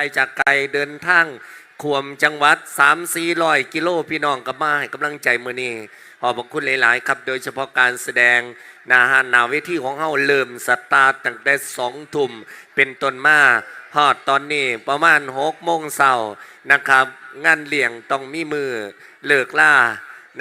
ลจากไกลเดินทางขวมจังหวัด3 4 0 0กิโลพี่น้องกับมาให้กำลังใจมือนี้ขอบคุณหลาย ๆ ครับ โดยเฉพาะการแสดงหนาหานหนาเวทีของเฮาเริ่มสตาร์ทตั้งแต่สองทุ่มเป็นต้นมาฮอดตอนนี้ประมาณ6โมงเช้านะครับ งานเลี้ยงต้องมีมือเลิกล่า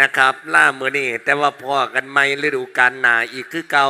นะครับ ล่ามือนี่แต่ว่าพอกันไม่ฤดูกาลหนาอีกคือเก่า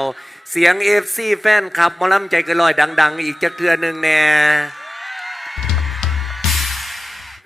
เสียงเอฟซีแฟนครับมอลำใจกระลอยดัง ๆ อีกจักเทือหนึ่งแน่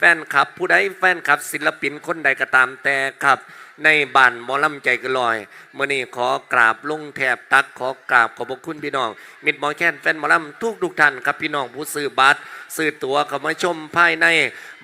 ฟนครับ ผู้ใดแฟนครับ ศิลปินคนใดก็ตามแต่ครับ ในบ้านหมอลำใจกระลอยมื่อนี้ขอกราบลงแถบตักขอกราบขอบพระคุณพี่น้อง มิดหมอแค้นแฟนหมอลำทุกทุกท่านครับพี่น้องผู้ซื้อบัตรซื้อตั๋วเข้ามาชมภายใน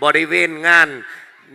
บริเวณงาน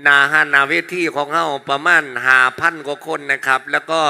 นาหานาเวทีของเฮาประมาณหาพันกว่าคนนะครับ แล้วก็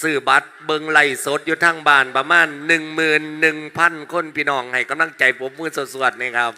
ซื้อบัตรเบิงไล่สดอยู่ทางบ้านประมาณ1 1 0 0 0 คนพี่น้องให้กำลังใจผมมือสดๆนะครับ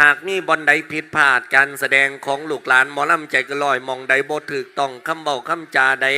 หากมีบอลใดผิดพลาดการแสดงของลูกหลานหมอลำใจกระลอยมองใดบ่ถึกต้องคำเบาคำจาใด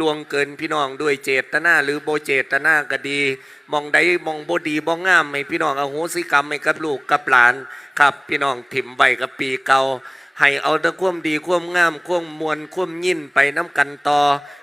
ลวงเกินพี่น้องด้วยเจตนาหรือโบเจตนาก็ดี มองใดมองบ่ดีบ่งามให้พี่น้องอโหสิกรรมให้กับลูกกับหลาน ครับพี่น้องถิ่มใบกับปีเก่า ให้เอาต่ควมดีควมงามควมมวลควมยิ่นไปน้ำกันต่อ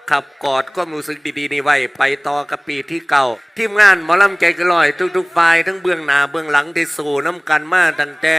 ขับกอดความรู้สึกดีๆนี่ไว้ไปต่อกับปีที่เก่า ทีมงานหมอลำใจกระลอยทุกๆฝ่ายทั้งเบื้องหน้าเบื้องหลังที่สู่น้ำกันมาตั้งแต่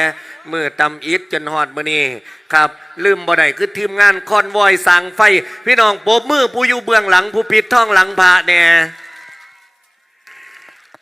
มือตำอิดจนหอดมือนี้ครับ ลืมบ่ได้คือทีมงานคอนวอยสางไฟ พี่น้องโบกมือผู้อยู่เบื้องหลังผู้ปิดท่องหลังพระแน่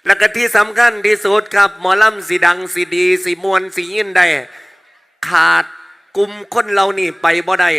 แล้วก็ที่สำคัญที่สุดครับหมอลำสีดังสีดีสีมวลสียินได้ขาด กลุ่มคนเรานี่ไปบ่ได้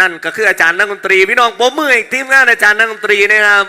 นั่นก็คืออาจารย์นักดนตรี พี่น้องปรบมือให้ทีมงานอาจารย์นักดนตรีนะครับ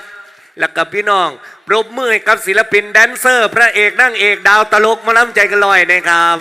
แล้วก็พี่น้องปรบมือกับศิลปินแดนเซอร์ พระเอกนั่งเอกดาวตลกมาล้ำใจกันลอยนะครับ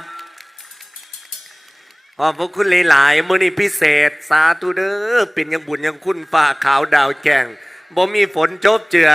ขอบพระคุณหลายๆมือนี้พิเศษ สาธุเด้อเป็นยังบุญยังคุณฟ้าขาวดาวแจ้งบ่มีฝนจบเจือ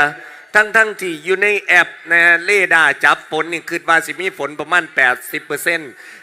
ทั้งทั้งที่อยู่ในแอปนะเลดาจับฝนนี่คือว่าสิมีฝนประมาณ 80%เปอร์เซน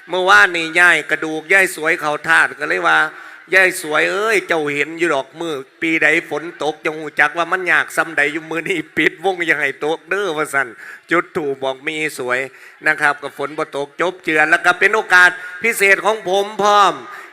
เมื่อว่านนี่ย่ายกระดูกย่ายสวยเขาทาดก็เลยว่าย่ายสวยเอ้ยเจ้าเห็นอยู่ดอกมือปีใดฝนตกยังหูจักว่ามันยากซ้ำใดอยู่มือนี่ปิดวงยังไงตกเด้อว่าสันจุดถูกบอกมีสวยนะครับกับฝนบ่ตกจบเจือนแล้วก็เป็นโอกาสพิเศษของผมพร้อม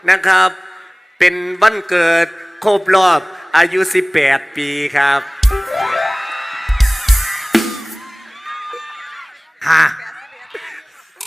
นะครับ เป็นวันเกิดครบรอบอายุ 18 ปีครับ